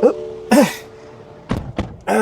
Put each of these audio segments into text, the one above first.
เอ้ยอ่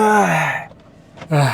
า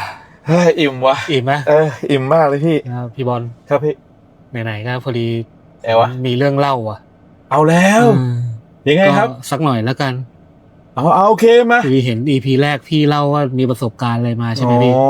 เฮ้ยอิ่มวะอิ่มไหมเอออิ่มมากเลยพี่ครับพี่บอลครับพี่ไหนๆก็พอดีไงวะมีเรื่องเล่าอะ เอาแล้วอืมยังไงครับก็สักหน่อยแล้วกันเอาเอาโอเคมาพี่เห็น EP แรกพี่เล่าว่ามีประสบการณ์อะไรมาใช่ไหมพี่อ๋อ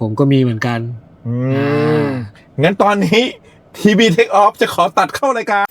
ผมก็มีเหมือนกัน อือ่มางั้นตอนนี้ทีบีเทคออฟจะขอตัดเข้ารายการ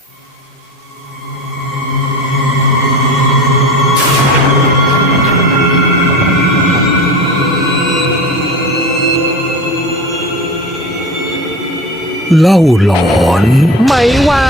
เล่าหลอนไหมวะ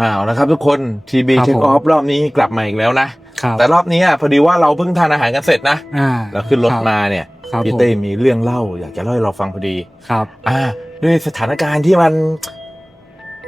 อ้าวนะครับทุกคนทีบีครับเทคผมออฟรอบนี้กลับมาอีกแล้วนะ ครับแต่รอบนี้อะพอดีว่าเราเพิ่งทานอาหารกันเสร็จนะอ่าแล้วขึ้นรถคบมาเนี่ยครับพี่ผมเต้มีเรื่องเล่า อยากจะเล่าให้เราฟังพอดี ครับ อ่าด้วยสถานการณ์ที่มัน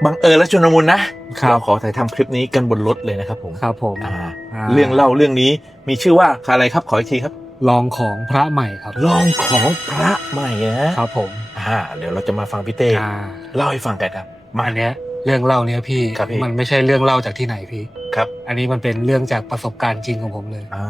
บังเอิญและชุนมุนนะครับ เราขอถ่ายทำคลิปนี้กันบนรถเลยนะครับผมครับผมอ่าอ่าเรื่องเล่าเรื่องนี้มีชื่อว่าอะไรครับขออีกทีครับ ลองของพระใหม่ครับ ลองของพระใหม่นะครับผมอ่าเดี๋ยวเราจะมาฟังพี่เต้อ่าเล่าให้ฟังกันครับ มา อันเนี้ยเรื่องเล่าเนี้ยพี่ครับพี่ มันไม่ใช่เรื่องเล่าจากที่ไหนพี่ ครับอันนี้มันเป็นเรื่องจากประสบการณ์จริงของผมเลยอ่า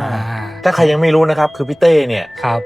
อ่าถ้าใครยังไม่รู้นะครับ คือพี่เต้เนี่ยครับ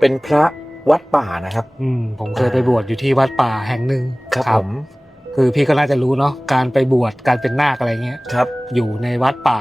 เป็นพระวัดป่านะครับ อืมผมเคยไปบวชอยู่ที่วัดป่าแห่งหนึ่งผม คือพี่ก็น่าจะรู้เนาะการไปบวชการเป็นนาคอะไรเงี้ยครับ อยู่ในวัดป่า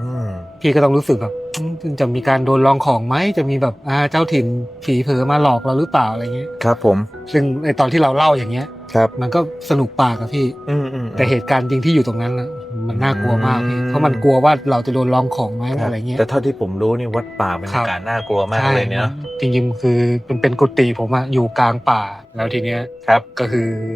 อืมพี่ก็ต้องรู้สึกแบบอืมจะมีการโดนลองของไหมจะมีแบบอ่าเจ้าถิ่นผีเผลอมาหลอกเราหรือเปล่าอะไรเงี้ยครับ ผม ซึ่งในตอนที่เราเล่าอย่างเงี้ยครับ มันก็สนุกปากอะพี่อืมอืมแต่เหตุการณ์จริงที่อยู่ตรงนั้นนะมันน่ากลัวมากพี่อืมเพราะมันกลัวว่าเราจะโดนลองของไหมครับอะไรเงี้ยแต่เท่าที่ผมรู้นี่วัดป่าบรรยากาศน่ากลัวมากเลยเนี่ยเนอะจริงๆคือเป็นเป็นกุฏิผมอะอยู่กลางป่าแล้วทีเนี้ยครับ ก็คือ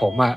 ผมอะ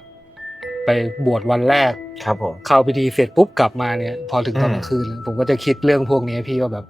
ไปบวชวันแรก ครับผมเข้าพิธีเสร็จปุ๊บกลับมาเนี่ย พอถึงตอนอืมกลางคืน ผมก็จะคิดเรื่องพวกนี้พี่ว่าแบบ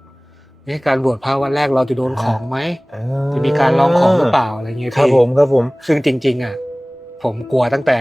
เอ๊ะการบวชพระวันแรกเราจะโดนของไหมจะมีการลองของหรือเปล่าอะไรเงี้ยครับพี่ผมครับผมซึ่งจริง ๆอะผมกลัวตั้งแต่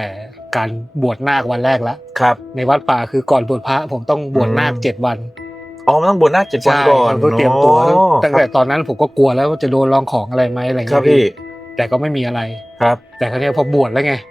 การบวชนาควันแรกละครับ ในวัดป่าคือก่อนบวชพระผมต้องบวชนาคอืมเจ็ดวันอ๋อมันต้องบวชหน้าเจ็ดวันใช่ก่อนผมก็เตรียมตัวอ๋อตั้งแต่ตอนนั้นผมก็กลัวแล้วว่าจะโดนลองของอะไรไหมอะไรครัเงี้บยพี่ แต่ก็ไม่มีอะไรครับ แต่ครั้นี้ยพอบวชแล้วไงอืมอืม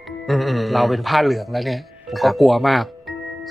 เราเป็นผ้าเหลืองแล้วเนี่ยผมครัก็บกลัวมาก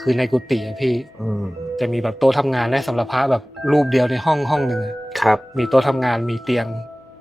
คือในกุฏิอะพี่อืมจะมีแบบโต๊ะทำงานได้สำหรับพระแบบรูปเดียวในห้องห้องหนึ่งอะครับ มีโต๊ะทำงานมีเตียง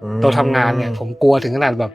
อืมโต๊ะทำงานเนี่ยผมกลัวถึงขนาดแบบ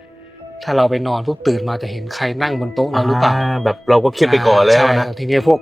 ถ้าเราไปนอนปุ๊บตื่นมาจะเห็นใครนั่งบนโต๊ะเราหรือเปล่าแบบเราก็คิดไปก่อนแล้วใช่นะทีนี้พวก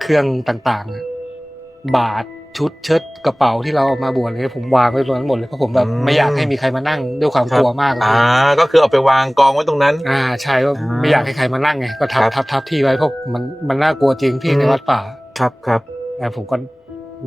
เครื่องต่างๆอะบาท ชุดเชิ้ตกระเป๋าที่เราเอามาบวชเลยผมวางไว้ตรงนั้นหมดเลยเพราะผมแบบไม่อยากให้มีใครมานั่งด้วยความกลัวมากเลยอ่าก็คือเอาไปวางกองไว้ตรงนั้น อ่าใช่ว่าอ่าไม่อยากให้ใครมานั่งไงก็ทับครับทับทับที่ไว้เพราะมันมันน่ากลัวจริงพี่อืมในวัดป่าครับครับแต่ผมก็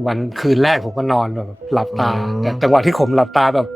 วันคืนแรกผมก็นอนแบบหลับตาอืมแต่จังหวะที่ผมหลับตาแบบ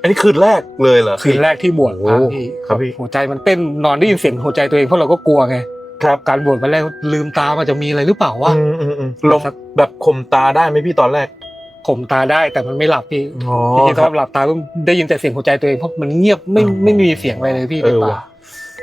อันนี้คืนแรกเลยเหรอคืนแรกที่บวชพระโอ้พี่ครับพี่หัวใจมันเต้นนอนได้ยินเสียงหัวใจตัวเองเพราะเราก็กลัวไง ครับการบวชวันแรกลืมตามันจะมีอะไรหรือเปล่าวะอืมอืมอืมลมแบบข่มตาได้ไหมพี่ตอนแรกข่มตาได้แต่มันไม่หลับพี่อ๋อพี่คตรัอบนหลับตาก็ได้ยินแต่เสียงหัวใจตัวเองเพราะมันเงียบไม่อ๋อไม่มีเสียงอะไรเลยพี่เอในอป่าว่ะ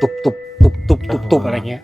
ตุบตุบตุบตุบตุบตุบอ่าอะไรเงี้ย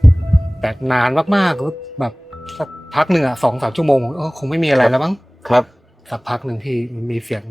แต่นานมากๆก็แบบสักพักหนึ่งอะสองสามชั่วโมงเออคงไม่มีอะไรแล้วมั้งครับสักพักหนึ่งพี่มันมีเสียง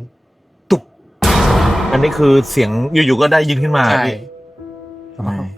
ตุบอันนี้คือเสียงอยู่ๆก็ได้ยินขึ้นมาใช่พี่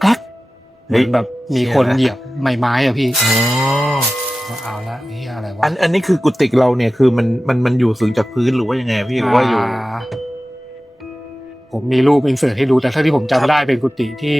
กัก เหเฮ้มืยอนแบบมีเชี่ยคนนะเหยียบไม้ไม้อะพี่อ๋อเอาละนี่อะไรวะอันอันนี้คือกุฏิเราเนี่ยคือมันมันมันอยู่สูงจากพื้นหรือว่ายังไงพี่หรือว่าอยู่าผมมีรูปอินเสิร์ตให้ดูแต่เท่าที่ผมจำได้เป็นกุฏิที่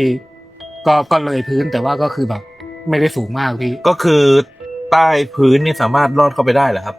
ก็ก็เลยพื้นแต่ว่าก็คือแบบ ไม่ได้สูงมากพี่ ก็คือใต้พื้นนี่สามารถลอดเข้าไปได้เหรอครับ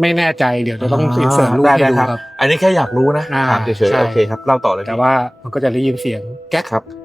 ไม่แน่ใจเดี๋ยวจะต้องอินเสิร์ตรูปได้ให้ได้ดูครับครับ อันนี้แค่อยากรู้นะอ่าถามเฉยใช่ๆโอเคครับเล่าต่อเลยแต่พี่ว่ามันก็จะได้ยินเสียงแก๊กครับม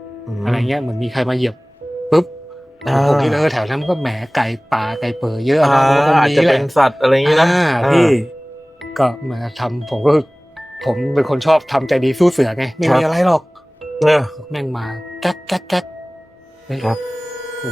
อะไรเงี้ยเหมือนมีใครมาเหยียบปุ๊บอ่าผมคิดเออแถวนั้นมันก็แหมไก่ป่าไก่เปิดเยอะอ่านะคงอาจมีจะแหเป็ละนสัตว์อะไรอย่างนี้นะอ่าอ่าพี่ก็มาทำผมก็ผมเป็นคนชอบทำใจดีสู้เสือไงไม่ครับมีอะไรหรอกเออแม่งมาแก๊กแก๊กแก๊กเฮ้ยครับ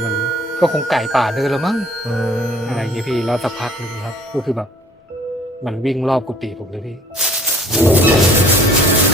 มันก็คงไก่ป่าเดินแล้วมั้งอืมอะไรอย่างงี้พี่แล้วสักพักหนึ่งครับ ก็คือแบบ มันวิ่งรอบกุฏิผมเลยพี่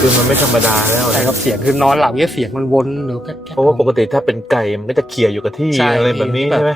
คือมันไม่ธรรมดาแล้วใช่นะครับเสียงคือนอนหลับเนี่ยเสียงมันวนหรือแก๊กแก๊กเพราะว่าปกติถ้าเป็นไก่มันก็จะเขี่ยอยู่กับที่ใช่อะไรแบบนี้แบบใช่ไหม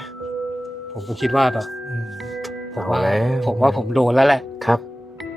ผมก็คิดว่าแบบอืมผมว่าเอาแล้วผมว่าผมโดนแล้วแหละครับ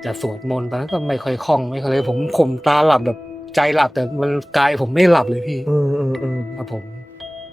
จะสวดมนต์ตอนนั้นก็ไม่ค่อยคล่องไม่ค่อยเลยผมข่มตาหลับแบบใจหลับแต่มันกายผมไม่หลับเลยพี่ อืมอืมอืมครับผม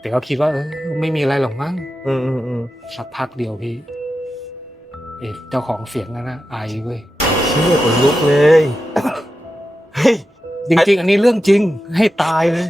แต่ก็คิดว่าเออไม่มีอะไรหรอกมั้งอืมอืมอืมสักพักเดียวพี่เอ๊ะเจ้าของเสียงนั้นนะไอเว้ยเชี่ยขนลุกเลยเฮ้ยจริง ๆ อันนี้เรื่องจริงให้ตายเลย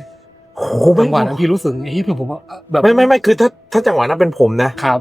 โอ้โหจังหวะนั้นพี่รู้สึกไอ้พี่ผมว่าแบบไม่ไม่ไม่คือถ้าถ้าจังหวะนั้นเป็นผมนะครับ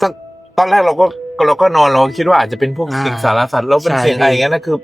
ตอนตอนแรกเราก็เราก็นอนเราก็คิดว่าอาจจะเป็นพวกอ่าสิ่งสารสัตว์แล้วเป็นใช่เสียงอะไรอย่างเงี้ยนะคือ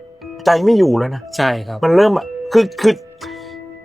ใจไม่อยู่แล้วนะใช่ครับ มันเริ่มอะคือคือ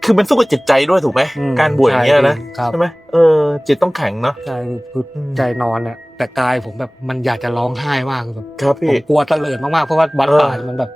คือมันสู้กับจิตใจด้วยถูกไหมอืมการบวชอย่างเงี้ยนะใช่ครับใช่ไหมเออจิตต้องแข็งเนาะใช่คืออืมใจนอนเนี่ยแต่กายผมแบบมันอยากจะร้องไห้มากแบบครับผพี่มกลัวตะเลิดมากๆเพราะว่าวัดเออป่ามันแบบ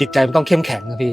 จิตใจมันต้องเข้มแข็งนะพี่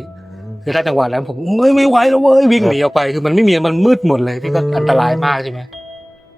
คือถ้าจังหวะนั้นผมเฮ้ยไม่ไหวแล้วเว้ยวิ่งหนีออกไปคือมันไม่มีมันมืดหมดเลยพี่ก็อืมอันตรายมากใช่ไหม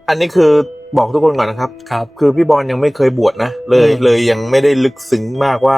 อันนี้คือบอกทุกคนก่อนนะครับ ครับ คือพี่บอลยังไม่เคยบวชนะเลยอืมเลยยังไม่ได้ลึกซึ้งมากว่า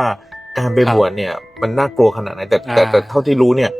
การไปครับบวชเนี่ย มันน่ากลัวขนาดไหนแต่แต่อ่าแต่เท่าที่รู้เนี่ย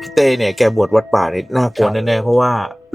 พี่เต้เนี่ยแกบวชวัดป่าเนี่ยน่ากลัวครับแน่ๆเพราะว่า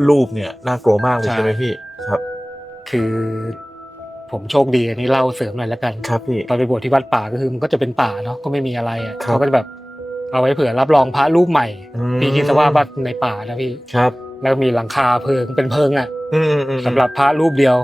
รูปเนี่ยน่ากลัวมากเลยใช่ใช่ไหมพี่ครับ คือผมโชคดีอันนี้เล่าเสริมหน่อยแล้วกันครับพี่ตอนไปบวชที่วัดป่าก็คือมันก็จะเป็นป่าเนาะก็ไม่มีอะไรอะครับเขาก็จะแบบ เอาไว้เผื่อรับรองพระรูปใหม่อืมพี่คิดซะว่าวัดในป่านะพี่ครับ แล้วมีหลังคาเพิงเป็นเพิงอะอืมอืมอืมสำหรับพระรูปเดียว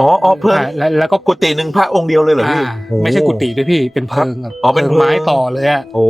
อ๋ออ๋อเพิ่มอ่าแล้วแล้วก็กุฏิหนึ่งพระองค์เดียวเลยเหรอพี่อ่าโอ้ไม่ใช่กุฏิด้วยพี่เป็นเพิงแบบอ๋อเป็นเพิงไม้ต่อเลยอะโอ้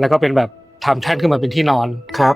แล้วก็เป็นแบบทำแท่นขึ้นมาเป็นที่นอนครับ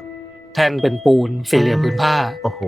แท่นเป็นปูนสี่เหลี่ยมอืมผืนผ้าโอ้โห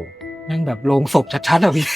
แม่งแบบโลงศพชัดๆอะพี่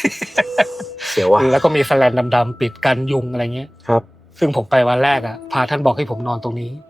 เสียวว่ะแล้วก็มีแสแลนดำๆปิดกันยุงอะไรเงี้ยครับ ซึ่งผมไปวันแรกอะพาท่านบอกให้ผมนอนตรงนี้อื้อหือ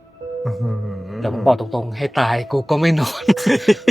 แต่ผมบอกตรงๆ ให้ตายกูก็ไม่นอน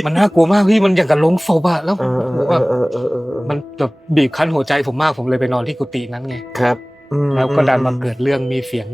มันน่ากลัวมากพี่มันอย่างกับลงศพอะแล้วเออเอผมอแบบเออเออเออเออมันแบบบีบคั้นหัวใจผมมากผมเลยไปนอนที่กุฏินั้นไงครับอืมแล้วก็ดันมาเกิดเรื่องมีเสียง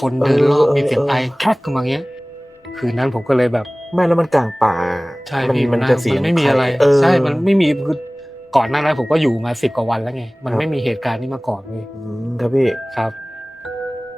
คนเดินรอบเออเออมีเสียงเออไอแคกขึ้นมาเงี้ย คืนนั้นผมก็เลยแบบไม่แล้วมันกลางป่าใช่มันพี่มันน่าจะเสียงมันไม่มีอะไรเออใช่มันไม่มีคือก่อนหน้านั้นผมก็อยู่มาสิบกว่าวันแล้วไงมันครับไม่มีเหตุการณ์นี้มาก่อนเลยอืมครับพี่ครับ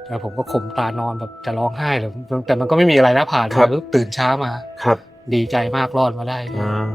แล้วผมก็ข่มตานอนแบบจะร้องไห้เลยแต่มันก็ไม่มีอะไรนะผ่านมาปุ๊บตื่นเช้ามา ครับดีใจมากรอดมาได้ อ่า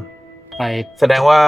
ไป แสดงว่า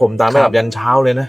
ผมตามไม่หลัครับบยันเช้าเลยนะ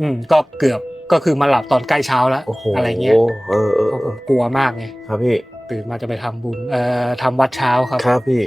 อืมก็เกือบก็คือมาหลับตอนใกล้เช้าแล้วโอ้โหอะไรเงี้ยเออเออเพราะเอผอมกลัวมากไงครับพี่ตื่นมาจะไปทำบุญเอ่อทำวัดเช้าครับครับพี่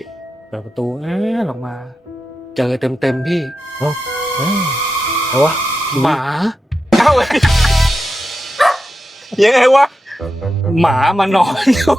เปิดประตูเอ๊ะลงมา เจอเต็มเต็มๆพี่เอ้า เอ้ยเอาวะหมา เอ้าเว้ยยังไงวะ หมามานอนอยู่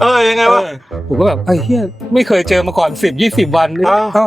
เออยังไงวะเออผมก็แบบไอ้เฮียไม่เคยเจอมาก่อนสิบยี่สิบวันอ้าว เอ้า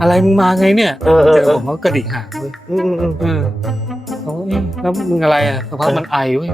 อะไรมึงมาไงเนี่ยเออเออเจอเออผมก็กระดิกหางเลยอืมอืมอืมเออเขาเอ๊ะแล้วมึงอะไรอะสักพักมันไอเว้ย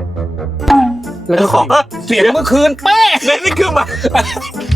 แล้วก็ขอเสียงเมื่อคืนแป๊ะ นี่นี่คือหมาเ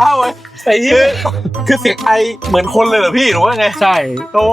อ้าเว้ยไอ้เหี้คืยอคือเสียงไอเหมือนคนเลยเหรอพี่หรือว่าไงใช่ โอ้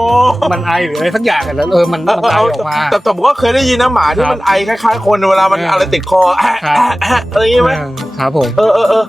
มันไอหรืออะไรสักอย่างกันแล้วเออมันเออมันไอเอาออกมา แต่แต่ผมก็เคยได้ยินนะหมาที่ครับมันไอคล้ายๆคนเวลามันเออออะไรติดคอแอะครับแอะแอะอะไรอย่างงี้ไหมเออครับผมเออเออเออ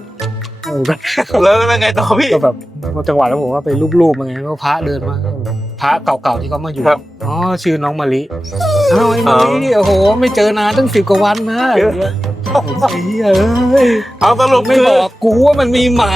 เออก็แล้วแล้วไงต่อพี่ก็แบบจังหวะแล้วผมก็ไปรูปๆมาไงก็พระเดินมาพระเก่าๆที่เขามาอยู่ครับอ๋อชื่อน้องมะลิอ้าวไอ้มะลิโอ้โห ไม่เจอนานตั้งสิบกว่าวันนะ อย่างเงี้ยผมไอ้เหี้ยเอ้ยเอาสรุปไม่คือบอกกูว่ามันมีหมา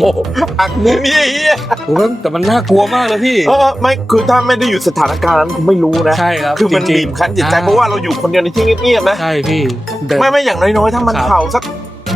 โอ้โหอักมุมนี่ไอ้เฮียผมว่าแต่มันน่ากลัวมากเลยพี่ เออไม่คือถ้าไม่ได้อยู่สถานการณ์นั้นผมไม่รู้นะ ใช่ครับคือมันจริงๆบีบคั้นจิตใจอ่เพราะว่าเราอยู่คนเดียวในที่เงียบๆนะ ใช่พี่เดิน ไม่ไม่อย่างน้อยๆ ถ้ามันครับ เข่าสัก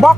บล็อก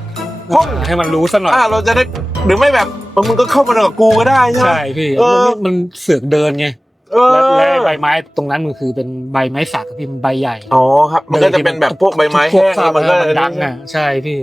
ห้องให้มันรู้ซะหน่อย อ่าเราจะได้หรือไม่แบบเออมึงก็เข้ามากับกูก็ได้ใช่ไหม ใช่พี่เออ มันมันเสือกเดินไงเออ และและใบไม้ตรงนั้นมันคือเป็นใบไม้สักอะพี่มันใบใหญ่อ๋อครับ มันก็จะเป็นแบบพวกใบไม้พวแห้กงสัแล้วบมันก็มันดังอะใช่พี่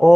โอ้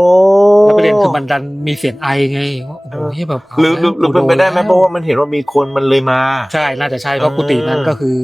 แล้วประเด็นคือมันดันมีเสียงไอไงว่าโอ้โหเออเฮ้ยแบบหรือหรือหรือเป็นไปได้ไหมเพราะว่ามันเห็นว่ามีคนมันเลยมา ใช่น่าจะใช่เพราะเออกุฏินั้นก็คือ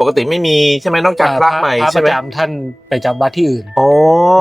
ปกติไม่มีใช่ไหมนอกจากพระใหม่พระปใช่ไหมระจำท่านไปจำวัดที่อื่นอ๋อ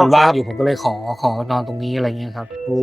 มันคว่างรับอยู่ผมก็เลยขอขอนอนตรงนี้อะไรเงี้ยครับ โอ้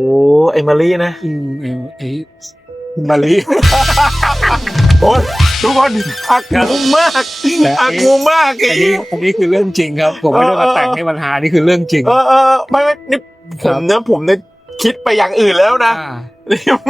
ไอ้มารีนะอืมไอ้ไอ้มาลี โอ้ยทุกคนอักงูมากแต่อัอักนงูมากไอ้นี้อันนี้คือเรื่องจริงครับ ผมไม่ได้มาแต่งให้มันหานี่คือเรื่องจริง เออเออไม่ไม่นี่ผครัมบเนื้อผมเนี่ยคิดไปอย่างอื่นแล้วนะอ่า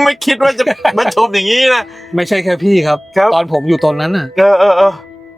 ไม่คิดว่าจะมาชมอย่างนี้นะไม่ใช่แค่พี่ครับครับ ตอนผมอยู่ตอนนั้นน่ะ เออเออเออ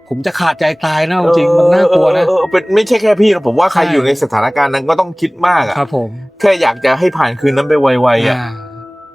ผมจะขาดใจตายนะเอาจริงมันน่ากลัวนะเออเออเป็นไม่ใช่แค่พี่นะผมว่าใครใช่อยู่ในสถานการณ์นั้นก็ต้องคิดมากอะครับ ผม แค่อยากจะให้ผ่านคืนนั้นไปไวๆอะอ่า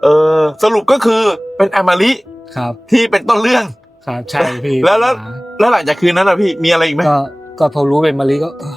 เออ สรุปก็คือเป็นอามาริ ครับที่เป็นต้นเรื่อง ครับใช่พี่แล้วแล้วหาแล้วหลังจากคืนนั้นอะพี่มีอะไรอีกไหมก็ก็พอรู้เป็นมารีก็เออ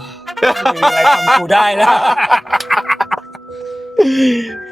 ไม่มีอะไรทำกูได้แล้ว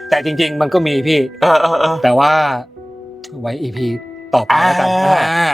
แต่จริง ๆ มันก็มีพี่ เออเออเออ แต่ว่าไว้อีพีต่อไปแล้วกันอ่า อ่า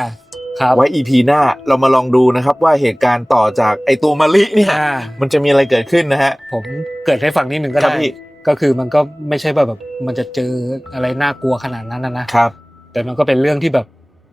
ครับไว้ EP หน้าเรามาลองดูนะครับ ว่าเหตุการณ์ต่อจากไอตัวมะลิเนี่ย อ่ามันจะมีอะไรเกิดขึ้นนะฮะ ผมเกิดให้ฟังนิดหนึ่งก็ครัได้บพี่ ก็คือมันก็ไม่ใช่แบบแบบมันจะเจออะไรน่ากลัวขนาดนั้นนะนะครับ แต่มันก็เป็นเรื่องที่แบบ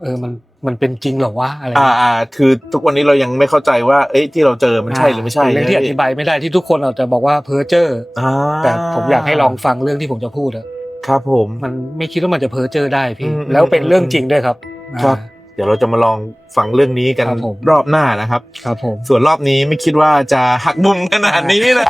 เออมันมันเป็นจริงเหรอวะอะไรอ่าอ่าคือทุกวันนี้เรายังไม่เข้าใจว่า เอ้ยที่เราเจอมันใช่หรือไม่ใช่เป็นเรื่องที่อธิบายไม่ได้ที่ทุกคนอาจจะบอกว่าเพ้อเจ้ออ่าอแต่ผมอยากให้ลองฟังเรื่องที่ผมจะพูดอะครับผมมันไม่คิดว่ามันจะเพ้อเจ้อได้พี่อืมแล้วเป็นเรื่องจริงด้วยครับครับอ่าเดี๋ยวเราจะมาลองฟังเรื่องนี้กันครับผมรอบหน้านะครับ ครับผมส่วนรอบนี้ไม่คิดว่าจะหักมุมขนาดนี้นะ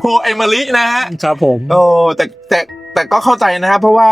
โอ้ไอมาลินะฮะครับผมโอ้แต่แต่แต่ก็เข้าใจนะครับเพราะว่า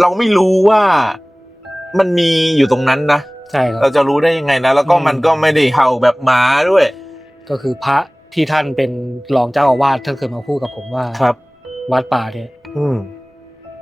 เราไม่รู้ว่ามันมีอยู่ตรงนั้นนะใช่ครับเราจะรู้ได้ยังไงนะ แล้วก็อืมมันก็ไม่ได้เห่าแบบหมาด้วย ก็คือพระที่ท่านเป็นรองเจ้าอาวาสท่านเคยมาพูดกับผมว่าครับ วัดป่าเนี่ย อืม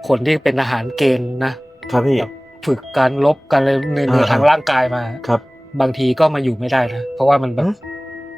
คนที่เป็นทหารเกณฑ์นะครับพี่แบบฝึกการลบการอะไรเหนื่อยอ่าทางร่างกายมาครับ บางทีก็มาอยู่ไม่ได้นะเพราะว่ามันแบบอืม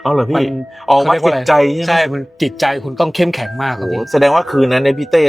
เอาเหรอมัพี่นอ๋อวัดเขาเรียกว่าจิอะไรตใจใช่ไหมใช่มันจิตใจคุณต้องเข้มแข็งมากครับโอ้โหพี่แสดงว่าคืนนั้นในยพี่เต้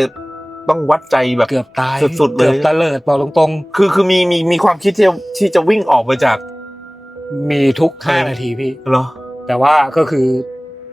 ต้องวัดใจแบบเกือบตายสุดๆเลยเกือบตะเลิดบอกตรงคือคือมีมีมีความคิดที่จะที่จะวิ่งออกไปจากๆมีทุกห้าเออนาทีพี่เหรอแต่ว่าก็คือ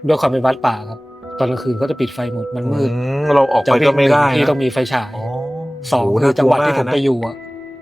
ด้วยความเป็นวัดป่าครับ ตอนกลางคืนเขาจะปิดไฟหมดมันมืดอืเราออกไปก็ไม่ได้ที่นะต้องมีไฟฉายอ๋อสองโโคือจังหวัดที่ผมน่ากลัวากนะไปอยู่อะ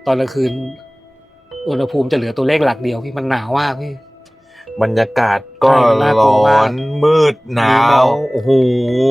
ตอนกลางคืนอุณหภูมิจะเหลือตัวเลขหลักเดียวพี่มันหนาวมากพี่บรรยากาศก็ใช่มันน่ากลัร้วอมากนมืดหนามีหมวอกโอ้โห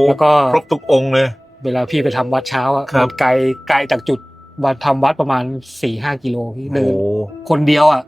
แล้วก็ครบทุกองค์เลย เวลาพี่ไปทำวัดเช้าอะครับมันไกลไกลจากจุดวัดทำวัดประมาณสี่ห้ากิโลพี่โอ้เดินโหคนเดียวอะ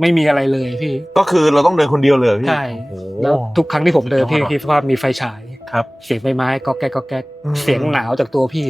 ไม่มีอะไรเลยพี่ ก็คือเราต้องเดินคนเดียวเลยเหรอพี่ใช่โอ้โหแล้วทุกครั้งที่ผมเดินพี่ยอดว่ะคิดว่ามีไฟฉายครับ เสียงใบไม้ก็แก๊กก็แก๊กอืมเสียงหนาวจากตัวพี่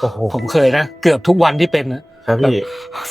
โอ้โหผมเคยนะเกือบทุกวันที่เป็นนะ ครับพี่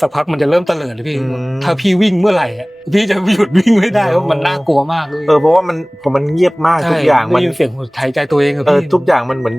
สักพักมันจะเริ่มเตลิดเลยพี่อืมถ้าพี่วิ่งเมื่อไหร่อะพี่จะหยุดวิ่งไม่ได้โอ้เพราะมันน่ากลัวมากเลยเออเพราะว่ามันพอมันเงียบมากใช่ทุกอย่างมันได้ยินเสียงหัวใจใจตัวเองอะเออพี่ทุกอย่างมันเหมือน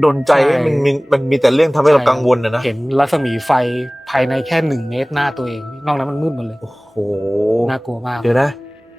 โดนใจใช่ให้มันมีมันมีแต่เรื่องทำให้เรากังวลนะนะเห็นรัศมีไฟภายในแค่หนึ่งเมตรหน้าตัวเอง นอกนั้นมันมืดหมดเลยโอ้โหน่ากลัวมากเดี๋ยวนะ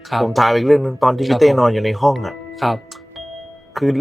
ครับผมถามอีกเรื่องนึงตอนที่ครัพี่บเต้ผมนอนอยู่ในห้องอะครับ คือ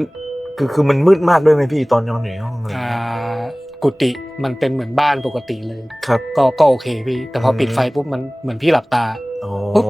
คือคือมันมืดมากด้วยไหมพี่ตอนนอนอยู่ในห้องอะไรอ่เงี้ยา กุฏิมันเป็นเหมือนบ้านปกติเลย ครับ ก็ก็โอเคพี่ แต่พออมปิดไฟปุ๊บมันเหมือนพี่หลับตาโอ้ปุ๊บ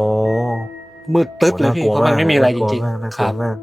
มืดตึ๊บเลยพี่โอ้เพราะมันไม่มีอะไรจริงน่ากๆลัควรับมาก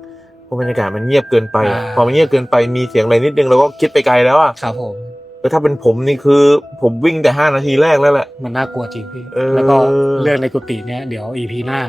เพราะบรรยากาศมันเงียบเกินไปอะอ่าพอมันเงียบเกินไปมีเสียงอะไรนิดนึงเราก็คิดไปไกลแล้วอะครับผมแล้วถ้าเป็นผมนี่คือผมวิ่งแต่ห้านาทีแรกแล้วแหละมันน่ากลัวจริงพี่เออแล้วก็เรื่องในกุฏิเนี้ยเดี๋ยวอีพีหน้า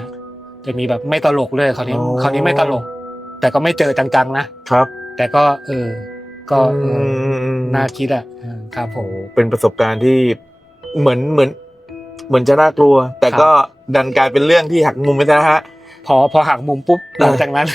จะมีแบบไม่ตลกเลยคราวนี้อ๋อคราวนี้ไม่ตลก แต่ก็ไม่เจอจังๆนะครับ แต่ก็เออ ก็เอออมน่าคิดอะเออครับผโอ้มโหเป็นประสบการณ์ที่เหมือนเหมือนเหมือนจะน่ากลัว แต่ครับก็ดันกลายเป็นเรื่องที่หักมุมไปซะนะฮะ พอพอหักมุมปุ๊บหลังจากนั้น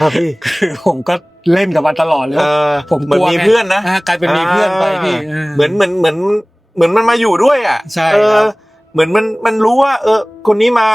ครับพี่คือผมก็เล่นกับมันตลอดเลยเออผมเหมือนกลัวมีไงเพื่อนนะอ่ากลายเป็นมีเพื่อนไปพี่อ่าเหมือนเหมือนเหมือนเหมือนมันมาอยู่ด้วยอะใช่เอครัอบเหมือนมันมันรู้ว่า เออ คนนี้มาอ่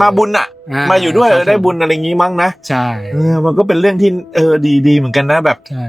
มาบุญอะอ่มาอยู่ด้วยคเอรับอได้บุญอะไรอย่างงี้มั้งนะใช่เออมันก็เป็นเรื่องที่เออดีดีเหมือนกันนะแบบใช่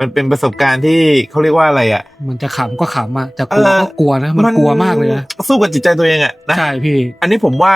มันเป็นประสบการณ์ที่เขาเรียกว่าอะไรอะ มันจะขำก็ขำอะจะกลัวเออก็กลัวนะมันกลัวมากเลยนะสู้กับจิตใจตัวเองอะนะใช่พี่ อันนี้ผมว่า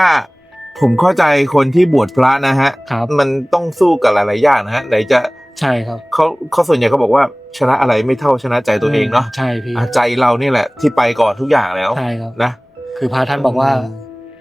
ผมเข้าใจคนที่บวชพระนะฮะครับมันต้องสู้กับหลายๆอย่างนะฮะไหนจะใช่ครับเขาเขาส่วนใหญ่เขาบอกว่าชนะอะไรไม่เท่าชนะใจตัวเองเนาะใช่พี่อะใจเรานี่แหละที่ไปก่อนทุกอย่างแล้วใช่ครับนะคือพระท่านบอกว่าอืม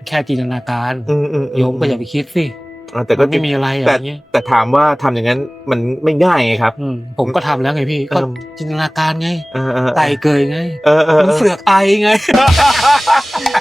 แค่จินตนาการอืมอืมโยมก็อย่าไปคิดสิอะ แต่ก็มันไม่มีอะไรอะแต่ไรเงี้ยแต่ถามว่าทำอย่างนั้นมันไม่ง่ายไงครับอืมผมก็ทำแล้วไงพี่ก็เออจินตนาการไงเออเออไตเกยไงเออเออมันเออเสือกไอไง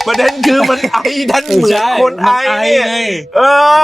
ประเด็นคือมันไอดันเหมือนใช่คนไอมัเนี่ยไงเอ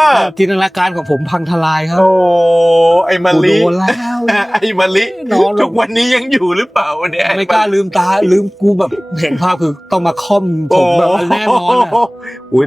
อจินตนาการของผมพังทลายครับ โอ้ไอมากูลิโดนแล้วไอมาลินอนลงทุกวันนี้ยังอยู่หรือเปล่าเนี่ยไม่กล้าลืมตาลืมกูแบบเห็นภาพคือต้องมาค่อมผมแบบแน่นอนอะโอุ้ย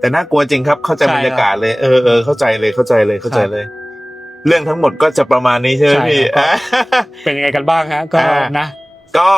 แต่น่ากลัวจริงครับ เข้าใจใช่บรรยากาศเลยเออเออเข้าใจเลยเข้าใจเลยเข้าใจเลย เรื่องทั้งหมดก็จะประมาณนี้ใช่ไหมใช่พี่ครับอะเป็นยังไงกันบ้างฮะ ก็อ่านะ ก็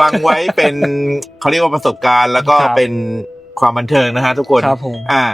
ฟังไว้เป็นเขาเรียกว่าประสบการณ์ แล้วก็ครับเป็นความบันเทิงนะฮะทุกคนครับผมอ่า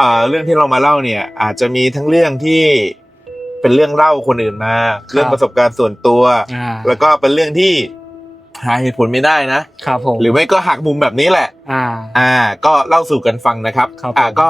อ่าเรื่องที่เรามาเล่าเนี่ย อาจจะมีทั้งเรื่องที่เป็นเรื่องเล่าคนอื่นมาเรื่องประสบการณ์ส่วนตัวอ่าแล้วก็เป็นเรื่องที่ หาเหตุผลไม่ได้นะ ครับผม หรือไม่ก็หักมุมแบบนี้แหละ อ่า อ่า ก็เล่าสู่กันฟังนะครับครับอ่าผมก็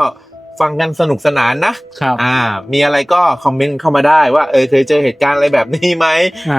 ฟังกันสนุกสนานนะ ครับ อ่า มีอะไรก็คอมเมนต์เข้ามาได้ว่า เออ เคยเจอเหตุการณ์อะไรแบบนี้ไหม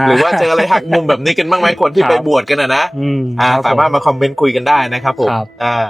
หรือว่าเจออะไรหักมุมแบบนี้กันบ้างไหมคนที่ครับไปบวชกันนะนะอืมอ่าครับสามารถมาคอมเมนต์คุยกันได้นะครับผมครับอ่า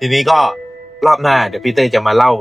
ทีนี้ก็รอบหน้าเดี๋ยวพี่เต้จะมาเล่า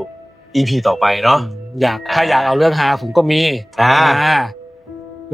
EP ต่อไปเนาะอืมอยาก ถ้าอ่าอยากเอาเรื่องฮาผมก็มี อ่าอ่า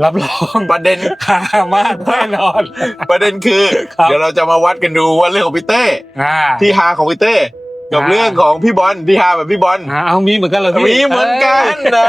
รับรองประเด็นฮามากแน่นอน ประเด็นคือครับเดี๋ยวเราจะมาวัดกันดูว่าเรื่องของพี่เต้อ่าที่ฮาของพี่เต้กับอ่าเรื่องของพี่บอลที่ฮาแบบพี่บอลอ่าเอามีเหมือนกันเหรอพี่มีเหมือนกันนะ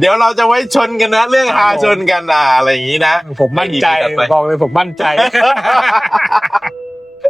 เดี๋ยวเราจะไว้ชนกันนะ เรื่องฮาชนกันอะอะไรอย่างนี้นะผมมั่นใจให้ EP ถัดไปบอกเลยผมมั่นใจ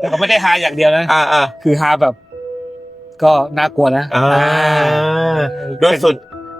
แต่ก็ไม่ได้ฮาอย่างเดียวนะอ่าอ่าคือฮาแบบ ก็น่ากลัวนะอ่าอ่าโดยส่ว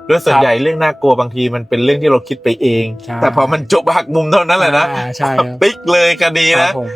นโดยส่วนใหญ่เรื่องน่ากลัวบางทีมันเป็นเรื่องที่เราคิดไปเองใช่แต่พอมันจบหักมุมเท่านั้นแหละนะอ่าใช่ครับปิ๊กเลยคดีครันะบผม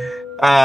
อ่า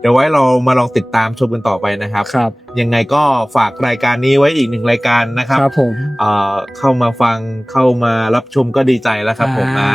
เดี๋ยวไว้เรามาลองติดตามชมกันต่อไปนะครับครับ ยังไงก็ฝากรายการนี้ไว้อีกหนึ่งรายการนะครับครับผมเอ่อเข้ามาฟังเข้ามารับชมก็ดีใจแล้วครับ ผมอ่า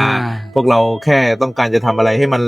พวกเราแค่ต้องการจะทำอะไรให้มัน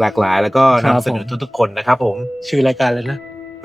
หลากหลาย แล้วก็ครับนำเสนอทุกๆคนนะครับ ผมชื่อรายการเลยนะ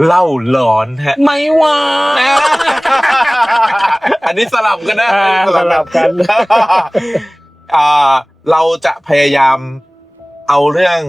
เล่าหลอนฮะไม่ว่าอั นนี้สลับกันนะอ่าอันนี้สลับกัน อ่า เราจะพยายามเอาเรื่อง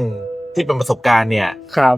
ที่เป็นประสบการณ์เนี่ย ครับ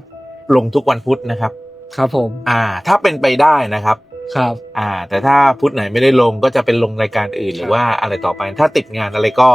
ลงทุกวันพุธนะครับ ครับผม อ่า ถ้าเป็นไปได้นะครับ ครับ อ่า แต่ถ้าพุธไหนไม่ได้ลงก็จะเป็นลงรายการอื่นครับหรือว่าอะไรต่อไป ถ้าติดงานอะไรก็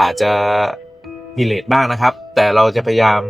อาจจะมีเลทบ้างนะครับ แต่เราจะพยายาม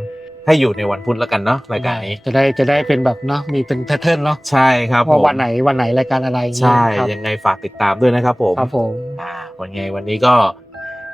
ให้อยู่ในวันพุธแล้วกันเนาะรายการนี้จะได้จะได้เป็นแบบเนาะมีเป็นแพทเทิร์นเนาะใช่ครับว่าผมวันไหนวันไหนรายการอะไรอย่างเงี้ยใช่ครับยังไงฝากติดตามด้วยนะครับผมครับผมอ่าวันไงวันนี้ก็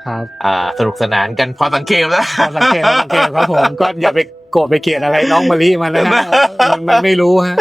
ครับอ่าสนุกสนานกันพอสังเกตแล้วขอสังเกตขอสังเกตครับผมก็อย่าไปโกรธไปเกลียดอะไรน้องมะลิมันนะฮะมันมันไม่รู้ฮะ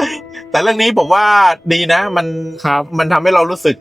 แต่เรื่องนี้ผมว่าดีนะ มันครับมันทำให้เรารู้สึก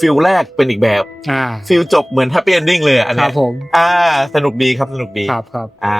ฟิลแรกเป็นอีกแบบอ่าฟิลจบเหมือนแฮปปี้เอนดิ้งเลยอะอันคเนี้รัยบผม อ่า สนุกดีครับสนุกดีครับครับ อ่า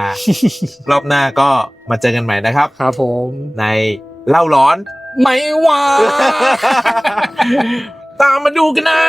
รอบหน้าก็มาเจอกันใหม่นะครับ ครับผม ในเล่าร้อน ไม่ว่า ตามมาดูกันนะ